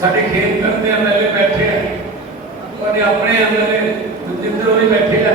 ਸਾਡੇ ਖੇਤ ਕਰਦੇ ਐਮਐਲਏ ਬੈਠੇ ਆ। ਉਹਨੇ ਆਪਣੇ ਐਮਐਲਏ ਜਿੰਦਰ ਉਹਨੇ ਬੈਠੇ ਆ।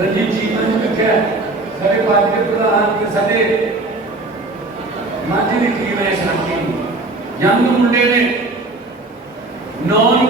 ਰਣਜੀਤ ਜੀ ਨੇ ਰੱਖਿਆ ਸਾਡੇ ਪਾਰਟੀ ਪ੍ਰਧਾਨ ਤੇ ਸਾਡੇ ਮਾਝੀ ਦੀ ਟੀਮ ਹੈ ਸ਼ਾਂਤੀ ਯੰਗ ਮੁੰਡੇ ਨੇ ਨਾਨ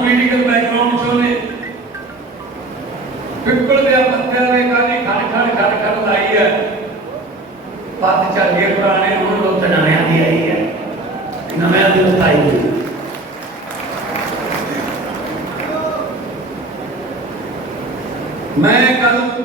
میں کل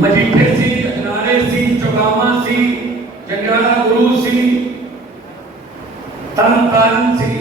مجیٹھے سی اجنارے سی چوکاما سی جنگلہ گرو سی تن تارن سی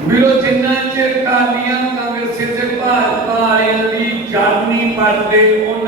ਮਿਲੋ ਜਿੰਨਾ ਚਿਰ ਕਾਲੀਆਂ ਕਾਂਗਰਸ ਤੇ ਭਾਜਪਾ ਵਾਲਿਆਂ ਦੀ ਜੜ ਨਹੀਂ ਉਹਨਾਂ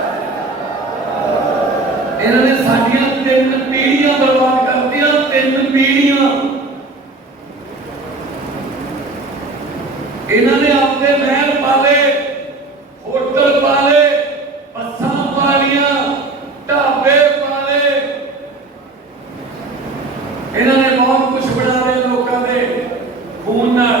una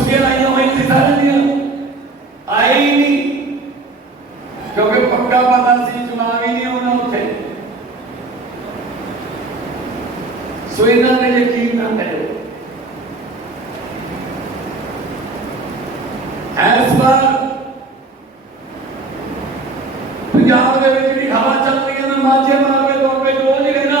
ਪੰਜਾਬ ਦੇ ਵਿੱਚ ਜਿਹੜੀ ਹਵਾ ਚੱਲ ਰਹੀ ਹੈ, ਨਾ ਮਾਝੇ ਮਾਲਵੇ ਦੁਆਬੇ ਚ ਉਹ ਰਹਿਣਾ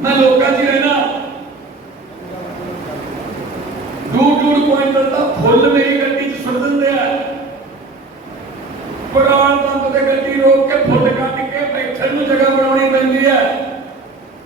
ਮੈਂ ਲੋਕਾਂ 'ਚ ਰਹਿਣਾ ਦੂਰ ਦੂਰ ਕੁਇੰਟਲ ਤਾਂ ਫੁੱਲ ਮੇਰੀ ਗੱਡੀ 'ਚ ਸੁੱਟ ਦਿੰਦੇ ਆ। ਪੁਰਾਣ ਪੰਪ ਤੇ ਗੱਡੀ ਰੋਕ ਕੇ ਫੁੱਲ ਕੱਢ ਕੇ ਬੈਠਣ ਨੂੰ ਜਗ੍ਹਾ ਬਣਾਉਣੀ ਪੈਂਦੀ ਹੈ।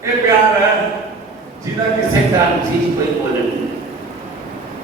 ਇਹ ਪਿਆਰ ਹੈ, ਜਿਹਦਾ ਕਿਸੇ ਗੱਲ ਚੀਜ਼ ਕੋਈ ਬੋਲ ਨਹੀਂ।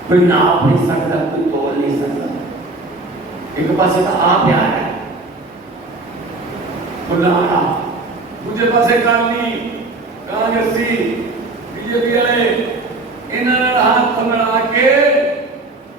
ਕੋਈ ਨਾ ਨਹੀਂ ਸਕਦਾ, ਕੋਈ ਬੋਲ ਨਹੀਂ ਸਕਦਾ। ਇੱਕ ਪਾਸੇ ਤਾਂ ਆ ਪਿਆਰ ਹੈ। بلانا مجھے پاسے کالنی کانگریسی بی جے پی آئے انہوں نے ہاتھ ملا کے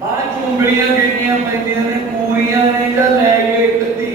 آ چونگڑیاں دینیاں پیندیاں نے پوریاں نے جا لے گئے کتی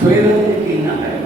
سویرہ نے کینہ ہے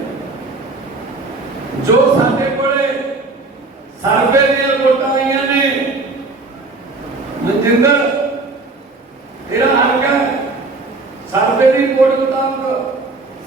جو ساتھے کوڑے سروے دیا کوٹائیاں نے مجندر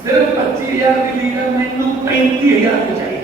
ਸਿਰਫ 25000 ਦੀ ਲੀਡਰ ਹੈ ਮੈਨੂੰ 35000 ਦੀ ਚਾਹੀਦੀ।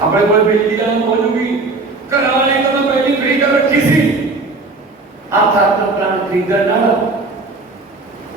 ہمارے کوئی بیٹی جانے کو ہوجو بھی کرا لے تو میں بیٹی فری کر رکھی سی آپ تھا اپنا پلان فری کر رہا ہوں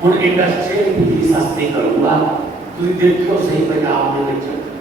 انہیں کس چھے بھی سستی کروں گا تو یہ دیکھو صحیح پہ کہ آپ نے بھی چھتا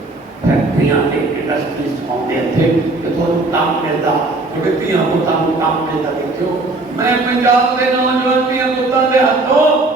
فیکٹریاں نے انہیں کس چھتی سے کھون دیا تھے کہ تو ہم کام کرتا تو کتی ہم کو کام کرتا دیکھتے میں پنجاب دے نوان جوانتی کو تا دے ہاتھوں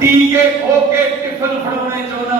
ਟੀਕੇ ਖੋ ਕੇ ਟਿਫਨ ਫੜਾਉਣੇ ਚਾਹੁੰਦਾ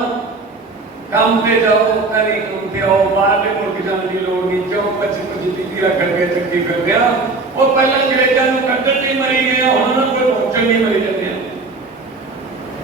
ਕੰਮ ਤੇ ਜਾਓ ਕਰੀ ਕੰਮ ਤੇ ਆਓ ਬਾਹਰਲੇ ਮੁਲਕ ਜਾਣ ਦੀ ਲੋੜ ਨਹੀਂ। ਕਿਉਂ ਪੱਚੀ ਪੱਚੀ ਟਿੱਕੀ ਰੱਖ ਕੇ ਚੱਕੀ ਫਿਰਦੇ ਆ ਉਹ ਪਹਿਲਾਂ ਅੰਗਰੇਜ਼ਾਂ ਨੂੰ ਕੱਢਣ ਨਹੀਂ ਮਰੀ ਗਏ ਹੁਣ ਉਹਨਾਂ ਨੂੰ ਕੋਈ ਪਹੁੰਚਣ ਨਹੀਂ ਮਰੀ ਜਾਂਦੇ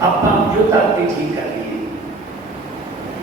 ਆਪਾਂ ਜੋ ਧਰਤੀ ਠੀਕ ਕਰ ਲਈਏ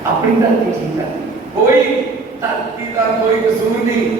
ਆਪਣੀ ਧਰਤੀ ਠੀਕ ਕਰ ਲਈਏ। ਕੋਈ ਧਰਤੀ ਦਾ ਕੋਈ ਕਸੂਰ ਨਹੀਂ।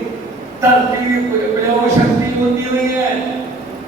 ਧਰਤੀ ਦੀ ਕੋਈ ਉਪਜਾਊ ਸ਼ਕਤੀ ਹੁੰਦੀ ਹੋਈ ਹੈ।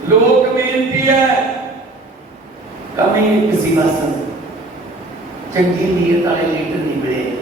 ਲੋਕ ਮਿਹਨਤੀ ਹੈ। ਕਮੀ ਕਿਸੇ ਵਾਸਨ ਚੰਗੀ ਨੀਅਤ ਵਾਲੇ ਲੀਡਰ ਨਹੀਂ ਮਿਲੇ।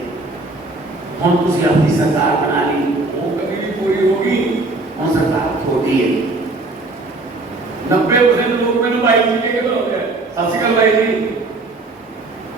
ਹੁਣ ਤੁਸੀਂ ਆਪਣੀ ਸਰਕਾਰ ਬਣਾ ਲਈ। ਉਹ ਕਦੀ ਵੀ ਪੂਰੀ ਹੋਗੀ ਹੁਣ ਸਰਕਾਰ ਥੋੜੀ ਹੈ। 90% ਲੋਕ ਮੈਨੂੰ ਬਾਈ ਜੀ ਕੇ ਬੁਲਾਉਂਦੇ ਆ। ਸਤਿ ਸ਼੍ਰੀ ਅਕਾਲ ਬਾਈ ਜੀ।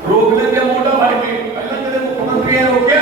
ਰੋਕਦੇ ਤੇ ਮੋਢਾ ਫੜ ਕੇ। ਪਹਿਲਾਂ ਕਦੇ ਮੁੱਖ ਮੰਤਰੀ ਨੇ ਰੋਕਿਆ?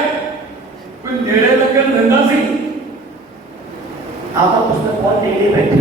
ਕੋਈ ਨੇੜੇ ਲੱਗਣ ਦਿੰਦਾ ਸੀ? ਆਪਾਂ ਉਸ ਤੋਂ ਬਹੁਤ ਨੇੜੇ ਬੈਠੇ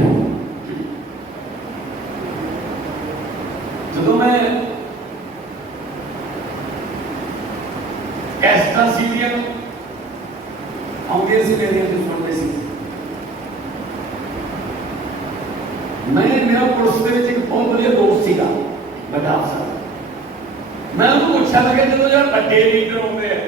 میں انہوں پوچھا تھا کہ جب جب بڑے لیڈر ہوں ہیں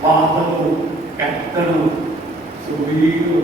بادل ہو، کیپٹن ہو سبیر ہو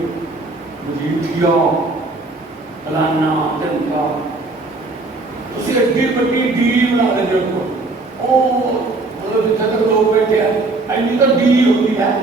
مجیٹیا فلانا ڈنگا اسے ایڈی وڈی ڈیلی بنا دے جب کو اوہ مطلب جتنے تک لوگ بیٹھے ہیں، اینی تو ڈیلی ہوتی ہے۔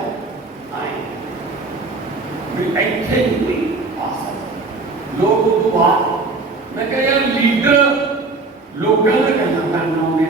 ایتھے ہی نہیں آ سکتے لوگ کو بات، میں کہا یار لیڈر لوگوں نے کہنا کرنا ہوں گے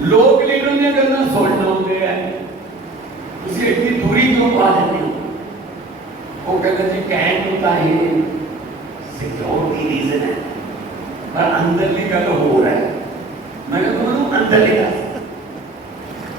ਕਰਨਾ ਆਉਂਦੇ ਆ ਲੋਕ ਲੀਡਰਾਂ ਦੀਆਂ ਗੱਲਾਂ ਸੁਣਨ ਆਉਂਦੇ ਆ ਤੁਸੀਂ ਇੱਡੀ ਦੂਰੀ ਕਿਉਂ ਪਾ ਦਿੰਦੇ ਹੋ ਉਹ ਕਹਿੰਦਾ ਜੀ ਕਹਿਣ ਨੂੰ ਤਾਂ ਇਹ ਸਿਕਿਉਰਿਟੀ ਰੀਜ਼ਨ ਹੈ ਪਰ ਅੰਦਰਲੀ ਗੱਲ ਹੋਰ ਹੈ ਮੈਂ ਕਿਹਾ ਤੁਹਾਨੂੰ ਅੰਦਰਲੀ ਗੱਲ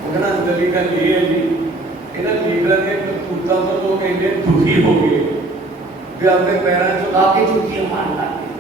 ਉਹ ਕਹਿੰਦਾ ਅੰਦਰਲੀ ਗੱਲ ਇਹ ਹੈ ਜੀ ਇਹਨਾਂ ਲੀਡਰਾਂ ਦੇ ਕਰਤੂਤਾਂ ਤੋਂ ਲੋਕ ਇੰਨੇ ਦੁਖੀ ਹੋ ਗਏ ਵੀ ਆਪਣੇ ਪੈਰਾਂ 'ਚ ਲਾ ਕੇ ਚੁੱਕੀਆਂ ਮਾਰਨ ਲੱਗ ਗਏ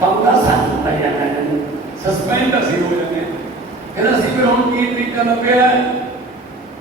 ਪੰਗਾ ਸਾਨੂੰ ਪੈ ਜਾਂਦਾ ਹੈ ਸਸਪੈਂਡ ਅਸੀਂ ਹੋ ਜਾਂਦੇ ਹਾਂ। ਅਸੀਂ ਫਿਰ ਹੁਣ ਕੀ ਤਰੀਕਾ ਲੱਭਿਆ?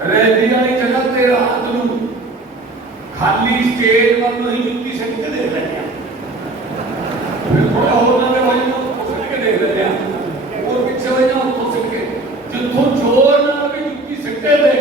ਰੈਲੀ ਵਾਲੀ ਜਗ੍ਹਾ ਤੇ ਰਾਤ ਨੂੰ ਖਾਲੀ ਸਟੇਜ ਵੱਲ ਨੂੰ ਹੀ ਜੁੱਤੀ ਸਿੱਟ ਕੇ ਦੇਖ ਲੈਂਦੇ ਹਾਂ ਫਿਰ ਥੋੜਾ ਹੋਰ ਨਾ ਹੋ ਜਾਣਾ ਉਹ ਸਿੱਟ ਕੇ ਦੇਖ ਲੈਂਦੇ ਹਾਂ ਹੋਰ ਪਿੱਛੇ ਹੋ ਜਾਣਾ ਉੱਥੋਂ ਸਿੱਟ ਕੇ ਜਿੱਥੋਂ ਜ਼ੋਰ ਨਾਲ ਵੀ ਜੁੱਤੀ ਸਿੱਟੇ ਦੇ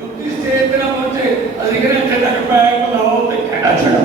ਜੁੱਤੀ ਸਟੇਜ ਤੇ ਨਾ ਪਹੁੰਚੇ ਅਸੀਂ ਕਹਿੰਦੇ ਇੱਥੇ ਤੱਕ ਪੈਰ ਬੁਲਾਓ ਤੇ ਖੜਾ ਛੜੋ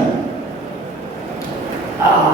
ਆਹ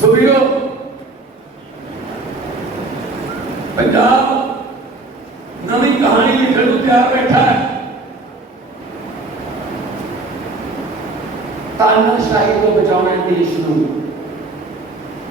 ਸੁਬੀਰੋ ਪੰਜਾਬ ਨਵੀਂ ਕਹਾਣੀ ਲਿਖਣ ਨੂੰ ਤਿਆਰ ਬੈਠਾ ਹੈ ਤਾਨਾਸ਼ਾਹੀ ਤੋਂ ਬਚਾਉਣਾ ਹੈ ਦੇਸ਼ ਨੂੰ।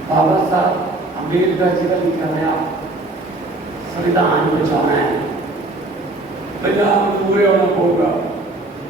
ਬਾਬਾ ਸਾਹਿਬ, ਅੰਬੇਡਕਰ ਜੀ ਦਾ ਲਿਖਿਆ ਹੋਇਆ ਸੰਵਿਧਾਨ ਬਚਾਉਣਾ ਹੈ। ਪੰਜਾਬ ਨੂੰ ਮੂਰੇ ਪਊਗਾ।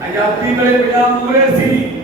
ਆਜ਼ਾਦੀ ਵੇਲੇ ਪੰਜਾਬ ਮੂਰੇ ਸੀ।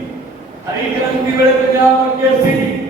ਹਰੀ ਕ੍ਰਾਂਤੀ ਵੇਲੇ ਪੰਜਾਬ ਅੱਗੇ ਸੀ।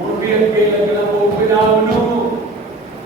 ਹੁਣ ਵੀ ਅੱਗੇ ਲੱਗਣਾ ਪਊ ਪੰਜਾਬ ਨੂੰ।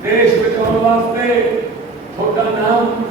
ਦੇਸ਼ ਬਚਾਉਣ ਵਾਸਤੇ ਤੁਹਾਡਾ ਨਾਮ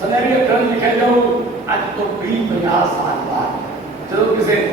ਸੁਨਹਿਰੀ ਅੱਖਰਾਂ ਲਿਖਿਆ ਜਾਊ। ਅੱਜ ਤੋਂ 20 50 ਸਾਲ ਬਾਅਦ ਜਦੋਂ ਕਿਸੇ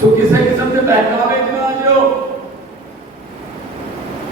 ਸੋ ਕਿਸੇ ਕਿਸਮ ਦੇ ਬਹਿਕਾਵੇ ਚ ਨਾ ਜਿਓ।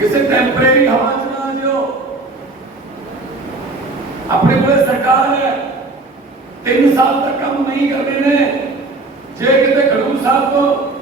ਕਿਸੇ ਟੈਂਪਰੇਰੀ ਹਵਾ ਚ ਨਾ ਜਿਓ। ਆਪਣੇ ਕੋਲੇ ਸਰਕਾਰ ਹੈ। ਤਿੰਨ ਸਾਲ ਤੱਕ ਕੰਮ ਨਹੀਂ ਕਰਨੇ ਨੇ। ਜੇ ਕਿਤੇ ਖਡੂਰ ਸਾਹਿਬ ਤੋਂ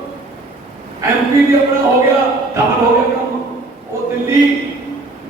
ਐਮਪੀ ਵੀ ਆਪਣਾ ਹੋ ਗਿਆ ਡਬਲ ਹੋ ਗਿਆ ਕੰਮ। ਉਹ ਦਿੱਲੀ,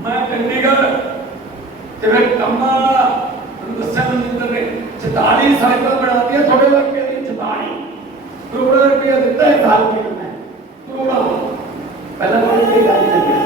ਮੈਂ ਚੰਡੀਗੜ੍ਹ ਤੇ ਮੈਂ ਕੰਮਾਂ ਵਾਲਾ। ਤੁਹਾਨੂੰ ਦੱਸਿਆ ਮਨਿੰਦਰ ਨੇ 44 ਸਾਈਕਲ ਬਣਾਉਂਦੀ ਹੈ ਤੁਹਾਡੇ ਵਰਗੇ کروڑا روپیہ دیتا ہے سال کے لیے۔ کروڑوں پہلا مانگ کے جانے لگے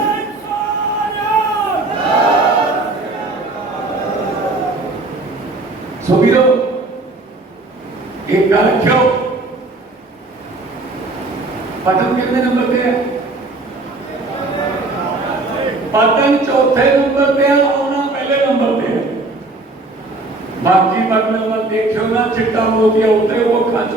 سبیروں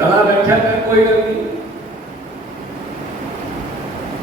ਗਲਾ ਬੈਠਾ ਕਰ, ਕੋਈ ਗੱਲ ਨਹੀਂ।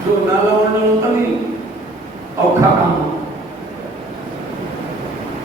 ਜੋ ਨਾ ਲਾਉਣ ਨਾਲੋਂ ਤਾਂ ਨਹੀਂ, ਔਖਾ ਕੰਮ।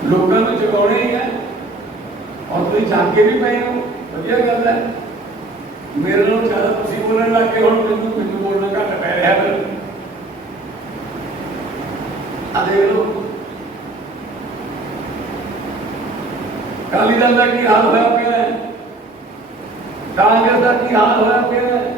ਲੋਕਾਂ ਨੂੰ ਜਗਾਉਣੇ ਹੀ ਹੈ ਔਰ ਤੁਸੀਂ ਜਾਗ ਕੇ ਵੀ ਪਏ ਹੋ, ਵਧੀਆ ਗੱਲ ਹੈ। ਮੇਰੇ ਨਾਲ ਜ਼ਿਆਦਾ ਤੁਸੀਂ ਬੋਲਣ ਲੱਗ ਗਏ, ਹੁਣ ਮੈਨੂੰ ਮੈਨੂੰ ਬੋਲਣਾ ਘੱਟ ਪੈ ਰਿਹਾ ਫਿਰ। ਆ ਦੇਖ ਲਓ। ਕਾਲੀ ਦਲ ਦਾ ਕੀ ਹਾਲ ਹੋਇਆ? ਕਾਂਗਰਸ ਦਾ ਕੀ ਹਾਲ ਹੋਇਆ ਪਿਆ ਹੈ?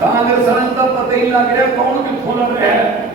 ਕਾਂਗਰਸ ਨੂੰ ਪਤਾ ਹੀ ਲੱਗ ਰਿਹਾ ਕੌਣ ਕਿੱਥੋਂ ਲੜ ਰਿਹਾ ਹੈ।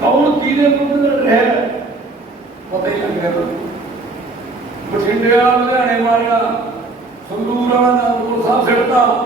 ਕੌਣ ਕਿਹਦੇ ਵਿਰੁੱਧ ਲੜ ਰਿਹਾ ਹੈ? ਪਤਾ ਹੀ ਲੱਗ ਰਿਹਾ। ਬਠਿੰਡੇ ਵਾਲਾ ਲੁਧਿਆਣੇ ਮਾਰਿਆ ਸੰਗਰੂਰ ਵਾਲਾ ਨਾਮਪੁਰ ਸਾਹਿਬ ਸਿੱਟਤਾ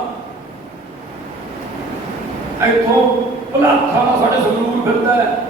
ਇੱਥੋਂ ਭਲਾਖਾ ਸਾਡੇ ਸੰਗਰੂਰ ਫਿਰਦਾ ਹੈ।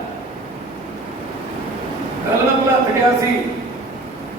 ਕੱਲ ਮੈਂ ਭੁਲੱਥ ਗਿਆ ਸੀ।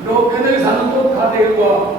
ਲੋਕ ਕਹਿੰਦੇ ਵੀ ਸਾਨੂੰ ਧੋਖਾ ਦੇ ਦੂਆ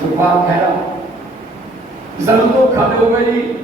ਸੁਭਾਅ ਖੈਰਾ ਸਾਨੂੰ ਧੋਖਾ ਦੇਊਗਾ ਜੀ।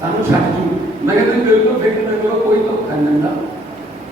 ਸਾਨੂੰ ਛੱਡ ਜੂ। ਮੈਂ ਕਹਿੰਦਾ ਤੁਸੀਂ ਬਿਲਕੁਲ ਫਿਕਰ ਨਾ ਕਰੋ, ਕੋਈ ਧੋਖਾ ਨਹੀਂ ਦਿੰਦਾ।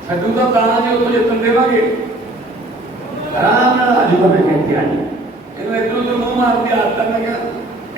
ਛੱਡੂ ਤਾਂ ਤਾਂ ਜੇ ਉੱਥੋਂ ਜਿੱਤਣ ਦੇਵਾਂਗੇ। ਆਰਾਮ ਨਾਲ ਆਜੂਗਾ ਮੈਂ ਕਹਿੰਦੀ ਆ ਜੀ। ਇਹਨੂੰ ਇਧਰੋਂ ਤੋਂ ਮੂੰਹ ਮਾਰਦੀ ਆਦਤ ਮੈਂ ਕਿਹਾ,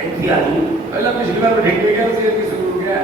ਇੱਥੇ ਆ ਜੀ। ਪਹਿਲਾਂ ਪਿਛਲੀ ਵਾਰ ਬਠਿੰਡੇ ਗਿਆ ਸੀ ਕਿ ਸੁਰੂ ਗਿਆ।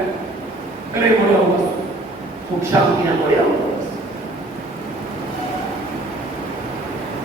ਕਰੇ ਮੁੜਿਆ ਹੋਊਗਾ ਸੁਖ ਸ਼ਾਂਤੀ ਨਾਲ ਮੁੜਿਆ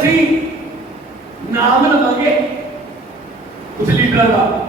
ਅਸੀਂ ਨਾਮ ਲਵਾਂਗੇ ਕੁਝ ਲੀਡਰਾਂ ਦਾ।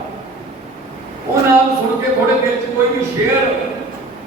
ਉਹ ਨਾਮ ਸੁਣ ਕੇ ਥੋੜੇ ਦਿਲ ਚ ਕੋਈ ਵੀ ਸ਼ੇਅਰ,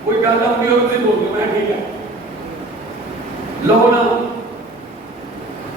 ਕੋਈ ਗੱਲ ਆਉਂਦੀ ਹੋਵੇ ਤੇ ਬੋਲ ਮੈਂ ਠੀਕ ਹੈ ਲੋ ਨਾ।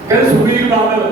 ਕਹਿੰਦੇ ਸੁਖਬੀਰ ਬਾਦਲ,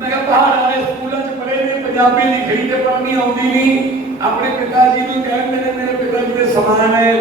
ਮੈਂ ਕਿਹਾ ਪਹਾੜ ਵਾਲੇ ਸਕੂਲਾਂ ਚ ਪੜ੍ਹੇ ਨੇ, ਪੰਜਾਬੀ ਲਿਖੀ ਤੇ ਪੜ੍ਹਨੀ ਆਉਂਦੀ ਨਹੀਂ। ਆਪਣੇ ਪਿਤਾ ਜੀ ਨੂੰ ਕਹਿੰਦੇ ਨੇ, ਮੇਰੇ ਪਿਤਾ ਜੀ ਦੇ ਸਮਾਨ ਹੈ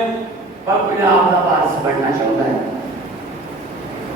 ਪਰ ਪੰਜਾਬ ਦਾ ਵਾਰਸ ਬਣਨਾ ਚਾਹੁੰਦਾ ਹੈ।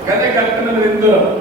ਕਹਿੰਦੇ ਕੈਪਟਨ ਅਮਰਿੰਦਰ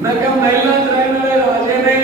ਮੈਂ ਕਿਹਾ ਮਹਿਲਾ ਚ ਰਹਿਣ ਵਾਲੇ ਰਾਜੇ ਨੇ,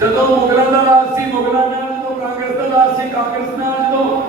ਜਦੋਂ ਮੁਗਲਾਂ ਦਾ ਰਾਜ ਸੀ ਮੁਗਲਾਂ ਨਾਲ ਜਦੋਂ, ਕਾਂਗਰਸ ਦਾ ਰਾਜ ਸੀ ਕਾਂਗਰਸ ਨਾਲ ਜਦੋਂ,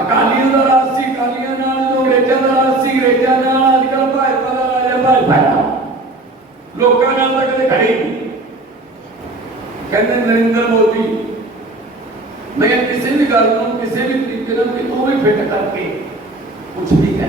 ਅਕਾਲੀਆਂ ਦਾ ਰਾਜ ਸੀ ਅਕਾਲੀਆਂ ਨਾਲ ਜਦੋਂ, ਅੰਗਰੇਜ਼ਾਂ ਦਾ ਰਾਜ ਸੀ ਅੰਗਰੇਜ਼ਾਂ ਨਾਲ ਅੱਜ ਕੱਲ੍ਹ ਭਾਜਪਾ ਦਾ ਰਾਜ ਹੈ ਭਾਜਪਾ ਲੋਕਾਂ ਨਾਲ ਤਾਂ ਕਦੇ ਖੜੇ ਨਹੀਂ। ਕਹਿੰਦੇ ਨਰਿੰਦਰ ਮੋਦੀ, ਮੈਂ ਕਿਹਾ ਕਿਸੇ ਵੀ ਗੱਲ ਨੂੰ, ਕਿਸੇ ਵੀ ਤਰੀਕੇ ਨਾਲ ਕਿਤੋਂ ਵੀ ਫਿੱਟ ਕਰਕੇ ਕੁਝ ਵੀ ਕਹਿ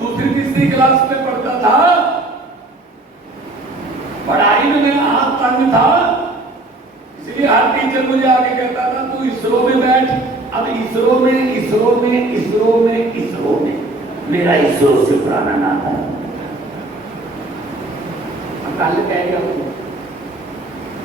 دوسری تیسری کلاس میں پڑھتا تھا۔ پڑھائی میں میرا ہاتھ تنگ تھا، اس لیے ہر ٹیچر مجھے آگے کہتا تھا، تو اسرو میں بیٹھ۔ اب اسرو میں اسرو میں اسرو میں اسرو میں۔ میرا اسرو سے پرانا نام ہے۔ کل کہہ گیا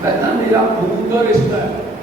کہتا میرا خون کا رشتہ ہے۔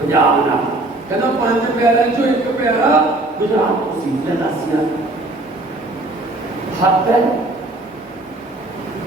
پنجاب ਨਾਲ ਕਹਿੰਦਾ پانچ ਪਿਆਰਿਆਂ ਚੋਂ ایک پیارا گجرات کو ਸੀ ਜਿਹੜਾ ਦੱਸਿਆ ہاتھ پہ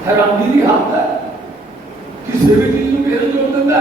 ਹੈਰਾਨੀ ਦੀ ਹੱਦ ਹੈ ਕਿਸੇ ਵੀ ਚੀਜ਼ ਨੂੰ ਘੇਰ ਜੋੜ ਦਿੰਦਾ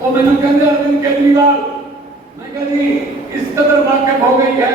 ਉਹ ਮੈਨੂੰ ਕਹਿੰਦੇ ਅਰਵਿੰਦ ਕੇਜਰੀਵਾਲ ਮੈਂ ਕਹਿੰਦੀ ਇਸ ਕਦਰ ਵਾਕਿਫ ਹੋ ਗਈ ਹੈ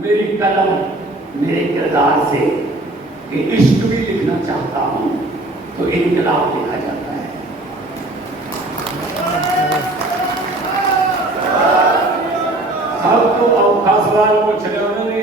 ਮੇਰੀ ਕਲਮ میرے کردار سے کہ عشق بھی لکھنا چاہتا ہوں تو انقلاب لکھا جاتا ہے۔ سب تو خاص بار پوچھ رہے انہوں نے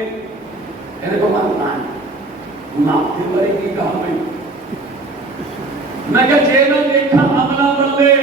میرے کو ماننا یعنی ہے ناکھے مرے کی کہا میں میں کہا جے میں دیکھا عملہ بلے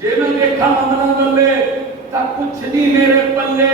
جے میں دیکھا عملہ بلے تا کچھ نہیں میرے پلے۔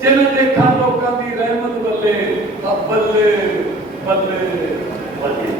جے میں دیکھا تو کبھی رحمت بلے، تا بلے بلے بلے۔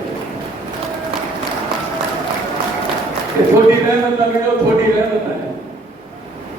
تھوڑی رحمت نہ ملو، تھوڑی رحمت ہے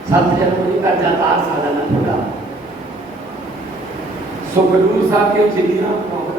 سب سے اپنی کا جاتا سالہ نہ تھوڑا۔ سکرور صاحب کے جنیاں پہنگا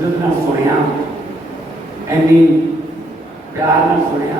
ਸ਼ਿੱਦਤ ਨਾਲ ਸੁਣਿਆ ਇੰਨੀ ਪਿਆਰ ਨਾਲ ਸੁਣਿਆ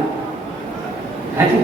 ਹੈ ਜੀ?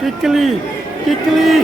ਕਿਕਲੀ ਕਿਕਲੀ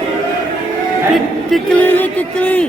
ਕਿਕ- ਕਿਕਲੀ ਕਿਕਲੀ।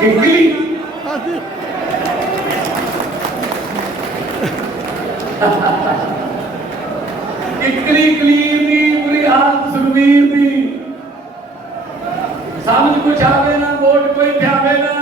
ਕਿਕਲੀ? ਇਕਲੀ ਕਲੀਰ ਦੀ ਬੁਰੀ ਹਾਲਤ ਸੁਖਵੀਰ ਦੀ। ਸਮਝ ਕੁਛ ਆਵੇ ਨਾ ਵੋਟ ਕੋਈ ਥਿਆਵੇ ਨਾ।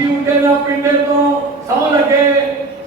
ਮੱਖੀ ਉੱਡੇ ਨਾ ਪਿੰਡੇ ਤੋਂ ਸੌ ਲੱਗੇ,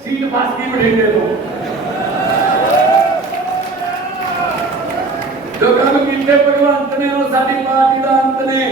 ਸੀਟ ਫਸ ਗਈ ਬਠਿੰਡੇ ਤੋਂ। ਲੋਕਾਂ ਨੂੰ ਕਿੱਥੇ ਭਗਵੰਤ ਨੇ, ਉਹ ਸਾਡੀ ਪਾਰਟੀ ਦਾ ਅੰਤ ਨੇ।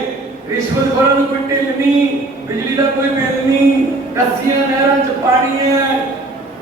ਰਿਸ਼ਵਤ ਖੋਰਾਂ ਨੂੰ ਕੋਈ ਢਿੱਲ ਨਹੀਂ ਬਿਜਲੀ ਦਾ ਕੋਈ ਬਿੱਲ ਨਹੀਂ ਕੱਸੀਆਂ ਨਹਿਰਾਂ 'ਚ ਪਾਣੀ ਹੈ।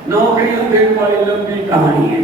ਨੌਕਰੀਆਂ ਦੇਣ ਵਾਲੀ ਲੰਬੀ ਕਹਾਣੀ ਹੈ।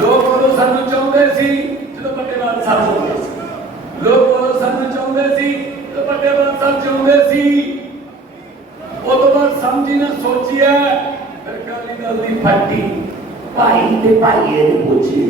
ਲੋਕ ਉਦੋਂ ਸਾਨੂੰ ਚਾਹੁੰਦੇ ਸੀ, ਜਦੋਂ ਵੱਡੇਵਾਲ ਸਾਹਿਬ ਚਾਹੁੰਦੇ ਸੀ ਲੋਕ ਉਦੋਂ ਸਾਨੂੰ ਚਾਹੁੰਦੇ ਸੀ ਵੱਡੇਵਾਲ ਸਾਹਿਬ ਚਾਹੁੰਦੇ ਸੀ। ਤੋਂ ਬਾਅਦ ਸਮਝੀ ਨਾ ਸੋਚਿਆ ਫਿਰ ਕਾਲੀ ਦਲ ਦੀ ਫੱਟੀ। ਭਾਈ ਤੇ ਭਾਈਏ ਨੇ ਪੁੱਛੀ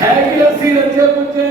ਹੈ ਕਿ ਅਸੀਂ ਰੱਜੇ ਪੁੱਜੇ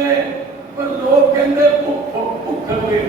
ਪਰ ਲੋਕ ਕਹਿੰਦੇ ਭੁੱਖ ਭੁੱਖਣਗੇ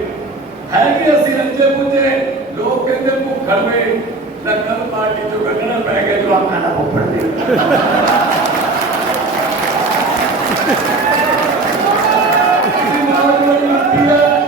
ਹੈ ਕਿ ਅਸੀਂ ਰੱਜੇ ਪੁੱਜੇ ਲੋਕ ਕਹਿੰਦੇ ਭੁੱਖਣਗੇ ਲੱਗਾ ਪਾਰਟੀ ਚੋਂ ਕੱਢਣਾ ਪੈ ਗਿਆ ਜਵਾਕਾਂ ਦਾ ਭੁੱਖੜ ਦੇ ਤੁਸੀਂ ਨਾਲ ਕੋਈ ਮੱਤੀ ਹੈ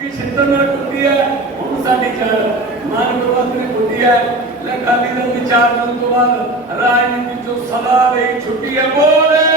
ਕਿ ਛਿੱਤਰ ਨਾਲ ਕੁੱਤੀ ਹੈ ਹੁਣ ਸਾਡੀ ਚਾਲ ਮਾਨ ਗੁਰਵੰਤ ਨੇ ਕੁੱਤੀ ਹੈ। ਲੈ ਕਾਲੀ ਦਲ ਵਿਚਾਰ ਕਰਨ ਤੋਂ ਬਾਅਦ ਰਾਜਨੀਤੀ ਚੋਂ ਸਦਾ ਲਈ ਛੁੱਟੀ ਹੈ। ਬੋਲੇ।